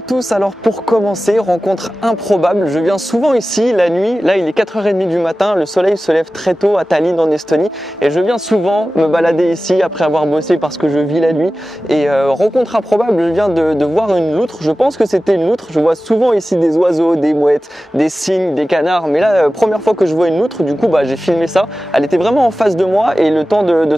Tous, alors pour commencer, rencontre improbable, je viens souvent ici la nuit, là il est 4h30 du matin, le soleil se lève très tôt à Tallinn en Estonie. Et je viens souvent me balader ici après avoir bossé parce que je vis la nuit. Et euh, rencontre improbable, je viens de, voir une loutre, je pense que c'était une loutre, je vois souvent ici des oiseaux, des mouettes, des cygnes, des canards, mais là euh, première fois que je vois une loutre, du coup bah, j'ai filmé ça, elle était vraiment en face de moi et le temps de,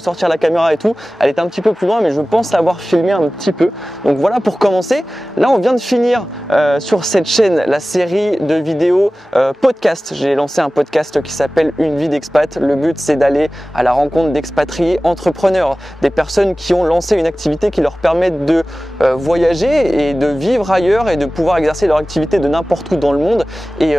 sortir la caméra et tout, elle était un petit peu plus loin mais je pense l'avoir filmé un petit peu, donc voilà pour commencer. Là, on vient de finir euh, sur cette chaîne la série de vidéos euh, podcast. J'ai lancé un podcast qui s'appelle Une vie d'expat. Le but, c'est d'aller à la rencontre d'expatriés entrepreneurs, des personnes qui ont lancé une activité qui leur permettent de euh, voyager et de vivre ailleurs et de pouvoir exercer leur activité de n'importe où dans le monde. Et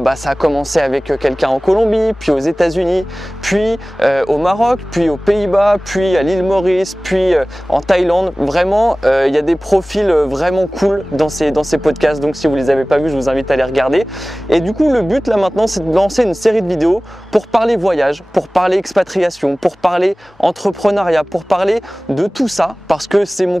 bah, ça a commencé avec quelqu'un en Colombie, puis aux États-Unis, puis au Maroc, puis aux Pays-Bas, puis à l'île Maurice, puis en Thaïlande. Vraiment, il y a des profils vraiment cool dans ces, dans ces podcasts. Donc si vous les avez pas vus, je vous invite à les regarder. Et du coup, le but là maintenant, c'est de lancer une série de vidéos pour parler voyage, pour parler expatriation, pour parler entrepreneuriat, pour parler de tout ça, parce que c'est mon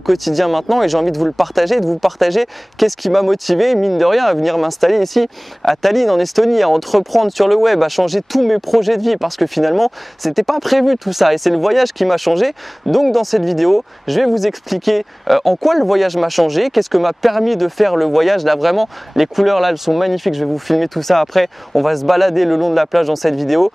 quotidien maintenant et j'ai envie de vous le partager, de vous partager qu'est-ce qui m'a motivé, mine de rien, à venir m'installer ici à Tallinn en Estonie, à entreprendre sur le web, à changer tous mes projets de vie, parce que finalement, c'était pas prévu tout ça et c'est le voyage qui m'a changé. Donc dans cette vidéo, je vais vous expliquer euh, en quoi le voyage m'a changé, qu'est-ce que m'a permis de faire le voyage. Là vraiment, les couleurs là, elles sont magnifiques. Je vais vous filmer tout ça après. On va se balader le long de la plage dans cette vidéo.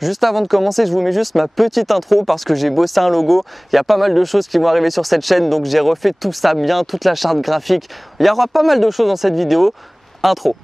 Juste avant de commencer, je vous mets juste ma petite intro parce que j'ai bossé un logo. Il y a pas mal de choses qui vont arriver sur cette chaîne, donc j'ai refait tout ça bien, toute la charte graphique. Il y aura pas mal de choses dans cette vidéo. Intro.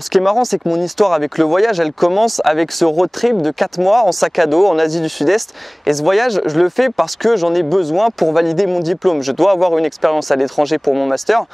Alors ce qui est marrant, c'est que mon histoire avec le voyage, elle commence avec ce road trip de 4 mois en sac à dos en Asie du Sud-Est. Et ce voyage, je le fais parce que j'en ai besoin pour valider mon diplôme. Je dois avoir une expérience à l'étranger pour mon master.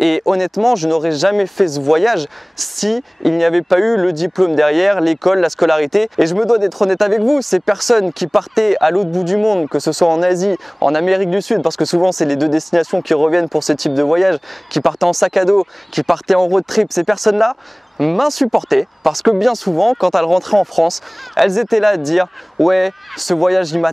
Et honnêtement, je n'aurais jamais fait ce voyage si il n'y avait pas eu le diplôme derrière, l'école, la scolarité. Et je me dois d'être honnête avec vous, ces personnes qui partaient à l'autre bout du monde, que ce soit en Asie, en Amérique du Sud, parce que souvent c'est les deux destinations qui reviennent pour ce type de voyage, qui partaient en sac à dos, qui partaient en road trip, ces personnes-là, m'insupportaient parce que bien souvent, quand elles rentraient en France, elles étaient là à dire Ouais, ce voyage il m'a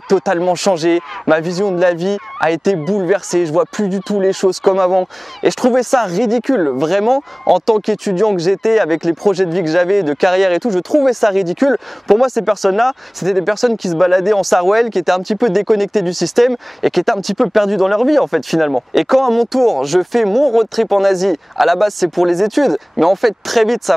totalement changé, ma vision de la vie a été bouleversée, je vois plus du tout les choses comme avant. Et je trouvais ça ridicule, vraiment, en tant qu'étudiant que j'étais, avec les projets de vie que j'avais, de carrière et tout, je trouvais ça ridicule. Pour moi, ces personnes-là, c'était des personnes qui se baladaient en Sarwell, qui étaient un petit peu déconnectées du système et qui étaient un petit peu perdues dans leur vie en fait, finalement. Et quand à mon tour, je fais mon road trip en Asie, à la base c'est pour les études, mais en fait, très vite, ça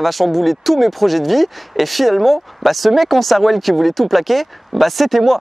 va chambouler tous mes projets de vie. Et finalement, bah, ce mec en Sarwell qui voulait tout plaquer, bah, c'était moi.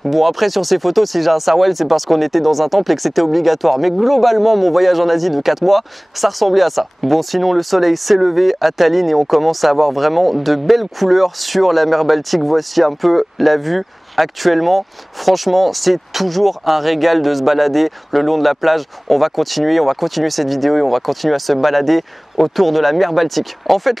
Bon après sur ces photos si j'ai un Sarwell c'est parce qu'on était dans un temple et que c'était obligatoire mais globalement mon voyage en Asie de 4 mois ça ressemblait à ça. Bon sinon le soleil s'est levé à Tallinn et on commence à avoir vraiment de belles couleurs sur la mer Baltique. Voici un peu la vue actuellement. Franchement, c'est toujours un régal de se balader le long de la plage. On va continuer, on va continuer cette vidéo et on va continuer à se balader autour de la mer Baltique. En fait,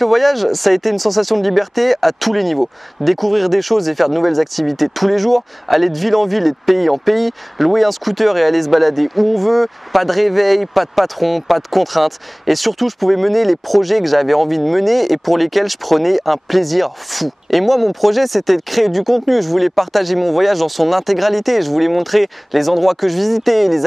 le voyage, ça a été une sensation de liberté à tous les niveaux. Découvrir des choses et faire de nouvelles activités tous les jours, aller de ville en ville et de pays en pays, louer un scooter et aller se balader où on veut, pas de réveil, pas de patron, pas de contraintes. Et surtout, je pouvais mener les projets que j'avais envie de mener et pour lesquels je prenais un plaisir fou. Et moi, mon projet, c'était de créer du contenu. Je voulais partager mon voyage dans son intégralité. Je voulais montrer les endroits que je visitais, les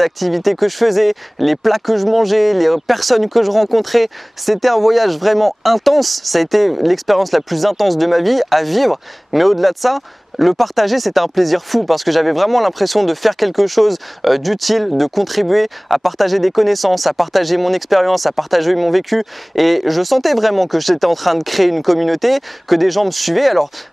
activités que je faisais, les plats que je mangeais, les personnes que je rencontrais. C'était un voyage vraiment intense. Ça a été l'expérience la plus intense de ma vie à vivre. Mais au-delà de ça, le partager, c'était un plaisir fou parce que j'avais vraiment l'impression de faire quelque chose euh, d'utile, de contribuer à partager des connaissances, à partager mon expérience, à partager mon vécu. Et je sentais vraiment que j'étais en train de créer une communauté, que des gens me suivaient. Alors,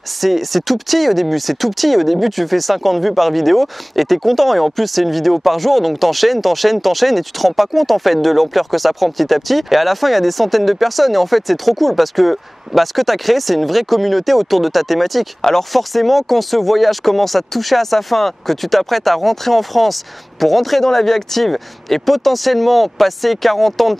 c'est tout petit au début, c'est tout petit. Au début, tu fais 50 vues par vidéo et t'es content. Et en plus, c'est une vidéo par jour, donc t'enchaînes, t'enchaînes, t'enchaînes et tu te rends pas compte en fait de l'ampleur que ça prend petit à petit. Et à la fin, il y a des centaines de personnes et en fait, c'est trop cool parce que bah, ce que tu as créé, c'est une vraie communauté autour de ta thématique. Alors forcément, quand ce voyage commence à toucher à sa fin, que tu t'apprêtes à rentrer en France pour rentrer dans la vie active et potentiellement passer 40 ans de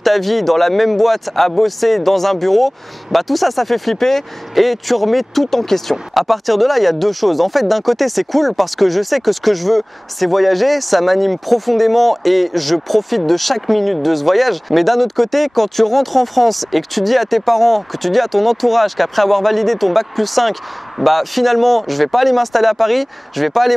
ta vie dans la même boîte à bosser dans un bureau, bah tout ça, ça fait flipper et tu remets tout en question. À partir de là, il y a deux choses. En fait, d'un côté, c'est cool parce que je sais que ce que je veux, c'est voyager, ça m'anime profondément et je profite de chaque minute de ce voyage. Mais d'un autre côté, quand tu rentres en France et que tu dis à tes parents, que tu dis à ton entourage qu'après avoir validé ton bac plus 5, bah finalement, je vais pas aller m'installer à Paris, je vais pas aller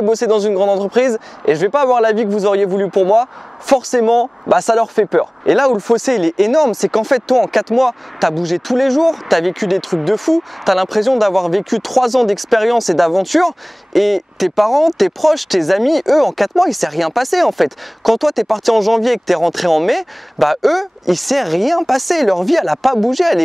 bosser dans une grande entreprise et je vais pas avoir la vie que vous auriez voulu pour moi, forcément, bah ça leur fait peur. Et là où le fossé il est énorme, c'est qu'en fait, toi en 4 mois, tu as bougé tous les jours, tu as vécu des trucs de fou, tu as l'impression d'avoir vécu 3 ans d'expérience et d'aventure et tes parents, tes proches, tes amis, eux en 4 mois, il s'est rien passé en fait. Quand toi tu es parti en janvier et que tu es rentré en mai, bah eux, il s'est rien passé, leur vie elle a pas bougé, elle est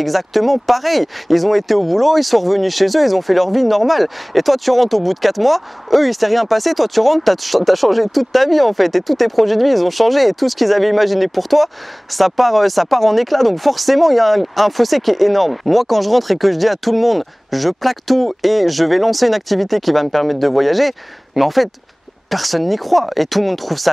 exactement pareille. Ils ont été au boulot, ils sont revenus chez eux, ils ont fait leur vie normale. Et toi tu rentres au bout de 4 mois, eux il s'est rien passé, toi tu rentres, tu as, changé toute ta vie en fait et tous tes projets de vie ils ont changé et tout ce qu'ils avaient imaginé pour toi, ça part, euh, ça part en éclat. Donc forcément il y a un, un fossé qui est énorme. Moi quand je rentre et que je dis à tout le monde, je plaque tout et je vais lancer une activité qui va me permettre de voyager, mais en fait personne n'y croit et tout le monde trouve ça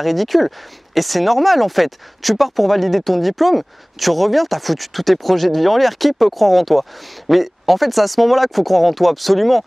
ridicule. Et c'est normal en fait. Tu pars pour valider ton diplôme, tu reviens, tu as foutu tous tes projets de vie en l'air. Qui peut croire en toi? Mais en fait, c'est à ce moment-là qu'il faut croire en toi absolument.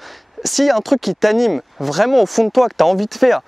S'il y a un truc qui t'anime vraiment au fond de toi, que tu as envie de faire,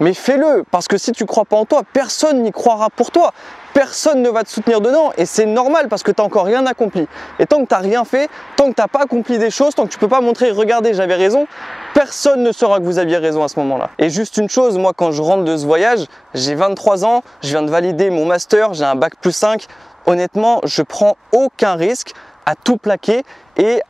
mais fais-le, parce que si tu crois pas en toi, personne n'y croira pour toi. Personne ne va te soutenir dedans et c'est normal parce que tu n'as encore rien accompli. Et tant que tu n'as rien fait, tant que tu n'as pas accompli des choses, tant que tu peux pas montrer, regardez, j'avais raison, personne ne saura que vous aviez raison à ce moment-là. Et juste une chose, moi quand je rentre de ce voyage, j'ai 23 ans, je viens de valider mon master, j'ai un bac plus 5. Honnêtement, je prends aucun risque à tout plaquer et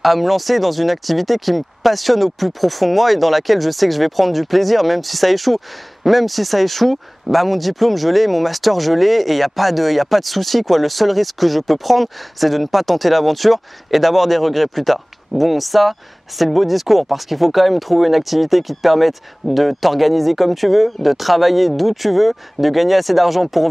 à me lancer dans une activité qui me passionne au plus profond de moi et dans laquelle je sais que je vais prendre du plaisir même si ça échoue. Même si ça échoue, bah mon diplôme je l'ai, mon master je l'ai et il n'y a pas de, y de souci quoi. Le seul risque que je peux prendre, c'est de ne pas tenter l'aventure et d'avoir des regrets plus tard. Bon, ça, c'est le beau discours parce qu'il faut quand même trouver une activité qui te permette de t'organiser comme tu veux, de travailler d'où tu veux, de gagner assez d'argent pour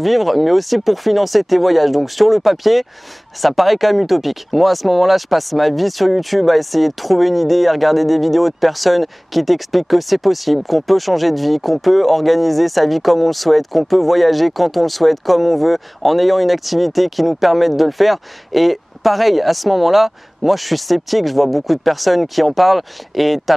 vivre, mais aussi pour financer tes voyages. Donc sur le papier, ça paraît quand même utopique. Moi, à ce moment-là, je passe ma vie sur YouTube à essayer de trouver une idée, à regarder des vidéos de personnes qui t'expliquent que c'est possible, qu'on peut changer de vie, qu'on peut organiser sa vie comme on le souhaite, qu'on peut voyager quand on le souhaite, comme on veut, en ayant une activité qui nous permette de le faire. Et pareil, à ce moment-là, moi je suis sceptique, je vois beaucoup de personnes qui en parlent et tu as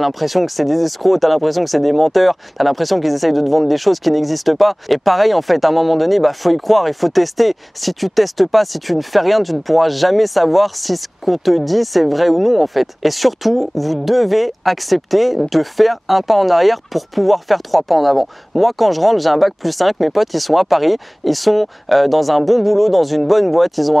l'impression que c'est des escrocs, tu as l'impression que c'est des menteurs, tu as l'impression qu'ils essayent de te vendre des choses qui n'existent pas. Et pareil en fait, à un moment donné, bah faut y croire, il faut tester. Si tu testes pas, si tu ne fais rien, tu ne pourras jamais savoir si ce qu'on te dit c'est vrai ou non en fait. Et surtout, vous devez accepter de faire un pas en arrière pour pouvoir faire trois pas en avant. Moi quand je rentre, j'ai un bac plus 5, mes potes ils sont à Paris, ils sont euh, dans un bon boulot, dans une bonne boîte, ils ont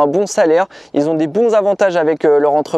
un bon salaire, ils ont des bons avantages avec euh, leur entreprise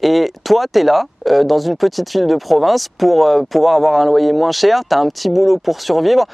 et toi tu es là euh, dans une petite ville de province pour euh, pouvoir avoir un loyer moins cher, tu as un petit boulot pour survivre,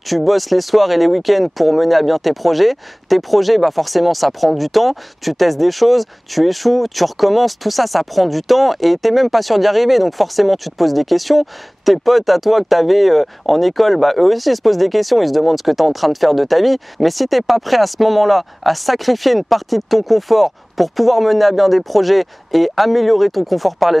tu bosses les soirs et les week-ends pour mener à bien tes projets. Tes projets, bah forcément ça prend du temps, tu testes des choses, tu échoues, tu recommences, tout ça ça prend du temps et tu même pas sûr d'y arriver donc forcément tu te poses des questions. Tes potes à toi que tu avais en école, bah, eux aussi se posent des questions, ils se demandent ce que tu es en train de faire de ta vie. Mais si tu pas prêt à ce moment-là à sacrifier une partie de ton confort pour pouvoir mener à bien des projets et améliorer ton confort par la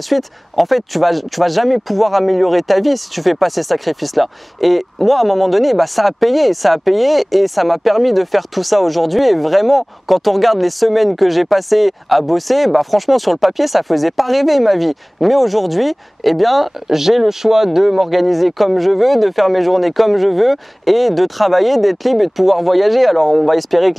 suite, en fait, tu vas, tu vas jamais pouvoir améliorer ta vie si tu fais pas ces sacrifices-là. Et moi, à un moment donné, bah, ça a payé, ça a payé et ça m'a permis de faire tout ça aujourd'hui. Et vraiment, quand on regarde les semaines que j'ai passées à bosser, bah, franchement, sur le papier, ça faisait pas rêver ma vie. Mais aujourd'hui, eh bien, j'ai le choix de m'organiser comme je veux, de faire mes journées comme je veux et de travailler, d'être libre et de pouvoir voyager. Alors, on va espérer que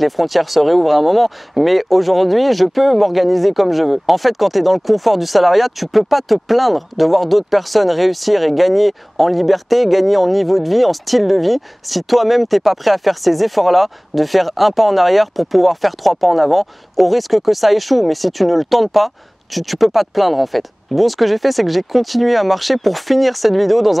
les frontières se réouvrent un moment, mais aujourd'hui, je peux m'organiser comme je veux. En fait, quand tu es dans le confort du salariat, tu peux pas te plaindre de voir d'autres personnes réussir et gagner en liberté, gagner en niveau de vie, en style de vie, si toi-même t'es pas prêt à faire ces efforts-là, de faire un pas en arrière pour pouvoir faire trois pas en avant, au risque que ça échoue. Mais si tu ne le tentes pas, tu, peux pas te plaindre en fait. Bon, ce que j'ai fait, c'est que j'ai continué à marcher pour finir cette vidéo dans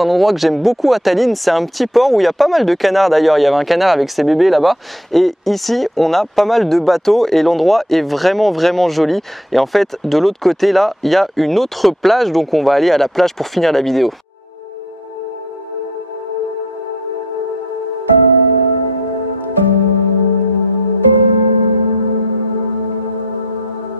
un endroit que j'aime beaucoup à Tallinn. C'est un petit port où il y a pas mal de canards d'ailleurs. Il y avait un canard avec ses bébés là-bas. Et ici, on a pas mal de bateaux et l'endroit est vraiment, vraiment joli. Et en fait, de l'autre côté là, il y a une autre plage. Donc on va aller à la plage pour finir la vidéo.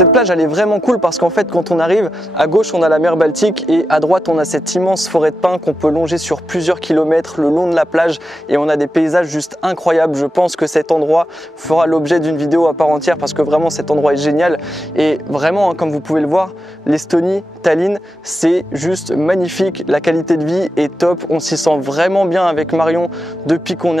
Cette plage elle est vraiment cool parce qu'en fait quand on arrive à gauche on a la mer Baltique et à droite on a cette immense forêt de pins qu'on peut longer sur plusieurs kilomètres le long de la plage et on a des paysages juste incroyables. Je pense que cet endroit fera l'objet d'une vidéo à part entière parce que vraiment cet endroit est génial et vraiment hein, comme vous pouvez le voir l'Estonie, Tallinn c'est juste magnifique. La qualité de vie est top. On s'y sent vraiment bien avec Marion depuis qu'on est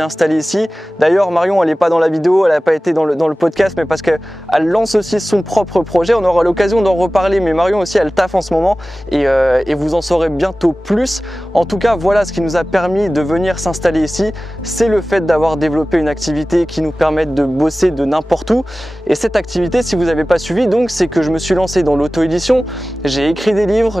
installé ici. D'ailleurs Marion elle n'est pas dans la vidéo, elle n'a pas été dans le, dans le podcast mais parce qu'elle lance aussi son propre On aura l'occasion d'en reparler, mais Marion aussi, elle taffe en ce moment euh, et, vous en saurez bientôt plus. En tout cas, voilà ce qui nous a permis de venir s'installer ici, c'est le fait d'avoir développé une activité qui nous permette de bosser de n'importe où. Et cette activité, si vous n'avez pas suivi, donc c'est que je me suis lancé dans l'auto-édition, j'ai écrit des livres,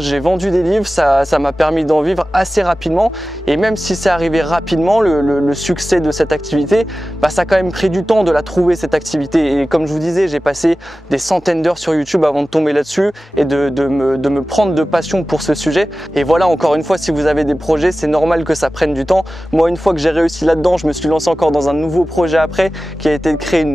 j'ai vendu des livres, ça m'a permis d'en vivre assez rapidement. Et même si c'est arrivé rapidement, le, succès de cette activité, bah, ça a quand même pris du temps de la trouver cette activité. Et comme je vous disais, j'ai passé des centaines d'heures sur YouTube avant de tomber là-dessus et de, me, prendre de passion pour ce sujet. Et voilà, encore une fois, si vous avez des projets, c'est normal que ça prenne du temps. Moi, une fois que j'ai réussi là-dedans, je me suis lancé encore dans un nouveau projet après, qui a été de créer une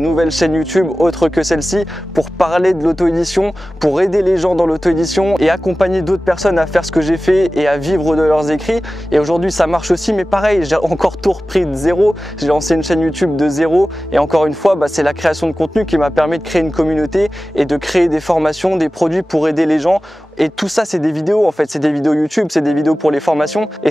nouvelle chaîne YouTube autre que celle-ci, pour parler de l'auto-édition, pour aider les gens dans l'auto-édition et accompagner d'autres personnes à faire ce que j'ai fait et à vivre de leurs écrits. Et aujourd'hui, ça marche aussi, mais pareil, j'ai encore tout repris de zéro. J'ai lancé une chaîne YouTube de zéro. Et encore une fois, bah, c'est la création de contenu qui m'a permis de créer une communauté et de créer des formations, des produits pour aider les gens. Et tout ça, c'est des vidéos en fait, c'est des vidéos YouTube, c'est des vidéos pour les formations. Et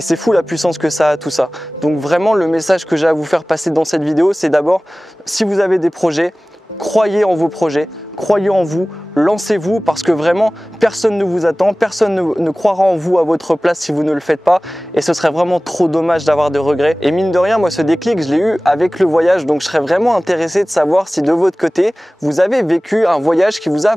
c'est fou la puissance que ça a tout ça. Donc vraiment, le message que j'ai à vous faire passer dans cette vidéo, c'est d'abord, si vous avez des projets, croyez en vos projets, croyez en vous, lancez-vous parce que vraiment personne ne vous attend, personne ne, croira en vous à votre place si vous ne le faites pas et ce serait vraiment trop dommage d'avoir des regrets. Et mine de rien, moi ce déclic, je l'ai eu avec le voyage donc je serais vraiment intéressé de savoir si de votre côté vous avez vécu un voyage qui vous a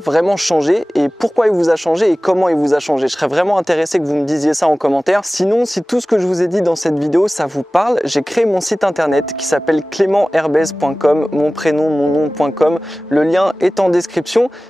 vraiment changé et pourquoi il vous a changé et comment il vous a changé. Je serais vraiment intéressé que vous me disiez ça en commentaire. Sinon, si tout ce que je vous ai dit dans cette vidéo ça vous parle, j'ai créé mon site internet qui s'appelle clémentherbez.com, mon prénom, mon nom.com. Le lien est en description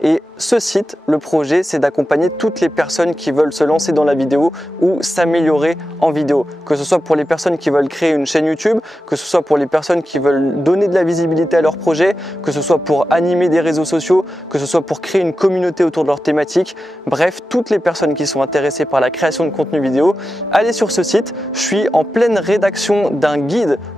et ce site, le projet, c'est d'accompagner toutes les personnes qui veulent se lancer dans la vidéo ou s'améliorer en vidéo. Que ce soit pour les personnes qui veulent créer une chaîne YouTube, que ce soit pour les personnes qui veulent donner de la visibilité à leur projet, que ce soit pour animer des réseaux sociaux, que ce soit pour créer une communauté autour de leur thématique. Bref, toutes les personnes qui sont intéressées par la création de contenu vidéo, allez sur ce site. Je suis en pleine rédaction d'un guide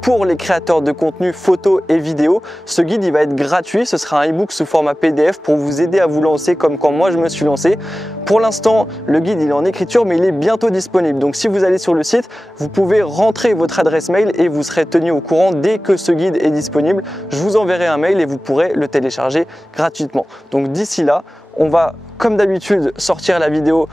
pour les créateurs de contenu photo et vidéo. Ce guide, il va être gratuit. Ce sera un ebook sous format PDF pour vous aider à vous lancer comme quand moi je me suis lancé. Pour l'instant, le guide il est en écriture mais il est bientôt disponible. Donc si vous allez sur le site, vous pouvez rentrer votre adresse mail et vous serez tenu au courant dès que ce guide est disponible. Je vous enverrai un mail et vous pourrez le télécharger gratuitement. Donc d'ici là, on va comme d'habitude sortir la vidéo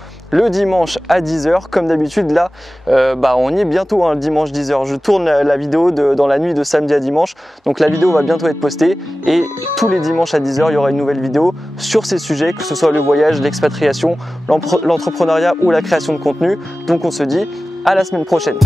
le dimanche à 10h. Comme d'habitude là, euh, bah, on y est bientôt hein, le dimanche 10h. Je tourne la, vidéo dans la nuit de samedi à dimanche. Donc la vidéo va bientôt être postée et tous les dimanches à 10h, il y aura une nouvelle vidéo sur ces sujets, que ce soit le voyage, l'expatriation, l'entrepreneuriat ou la création de contenu. Donc on se dit à la semaine prochaine.